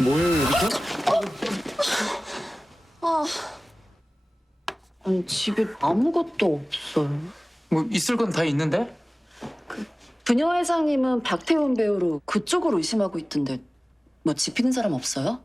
뭐예요 여기서? 아니 집에 아무것도 없어요. 뭐 있을 건 다 있는데? 분녀 회장님은 박태훈 배우로 그쪽으로 의심하고 있던데 뭐 집히는 사람 없어요?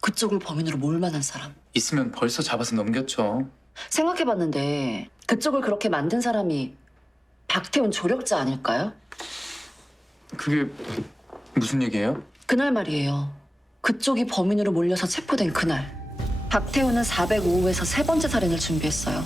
그쪽을 범인으로 몰 만한 사람. 있으면 벌써 잡아서 넘겼죠. 생각해봤는데 그쪽을 그렇게 만든 사람이 박태훈 조력자 아닐까요? 그게 무슨 얘기예요? 그날 말이에요. 그쪽이 범인으로 몰려서 체포된 그날. 박태훈은 405호에서 세 번째 살인을 준비했어요.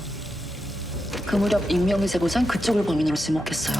그 무렵 익명의 제보자는 그쪽을 범인으로 지목했어요.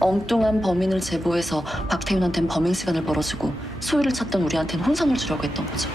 엉뚱한 범인을 제보해서 박태훈한텐 범행 시간을 벌어주고 소유를 찾던 우리한텐 혼선을 주려고 했던 거죠.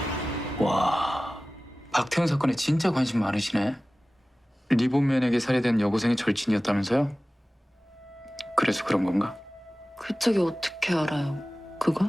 와, 박태훈 사건에 진짜 관심 많으시네. 리본맨에게 살해된 여고생이 절친이었다면서요? 그래서 그런 건가? 그쪽이 어떻게 알아요? 그걸?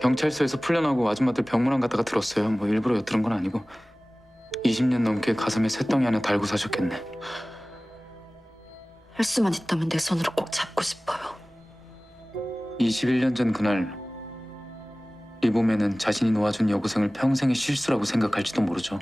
경찰서에서 풀려나고 아줌마들 병문안 갔다가 들었어요. 뭐 일부러 엿들은 건 아니고 20년 넘게 가슴에 새덩이 하나 달고 사셨겠네. 할 수만 있다면 내 손으로 꼭 잡고 싶어요. 21년 전 그날 리보맨은 자신이 놓아준 여고생을 평생의 실수라고 생각할지도 모르죠.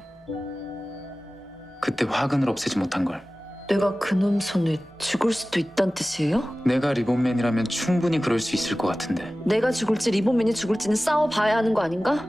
그때 화근을 없애지 못한 걸. 내가 그놈 손에 죽을 수도 있단 뜻이에요? 내가 리본맨이라면 충분히 그럴 수 있을 것 같은데. 내가 죽을지 리본맨이 죽을지는 싸워봐야 하는 거 아닌가?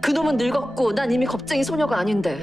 그놈은 늙었고 난 이미 겁쟁이 소녀가 아닌데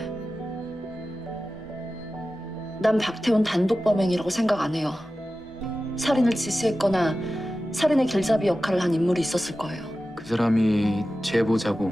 난 박태훈 단독 범행이라고 생각 안 해요 살인을 지시했거나 살인의 길잡이 역할을 한 인물이 있었을 거예요 그 사람이 제보자고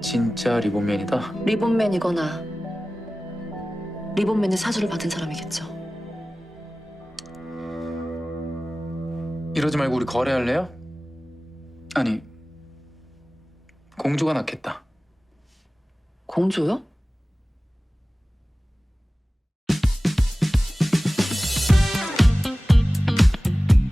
진짜 리본맨이다. 리본맨이거나 리본맨의 사주를 받은 사람이겠죠 이러지 말고 우리 거래할래요? 아니 공주가 낫겠다. 공조요?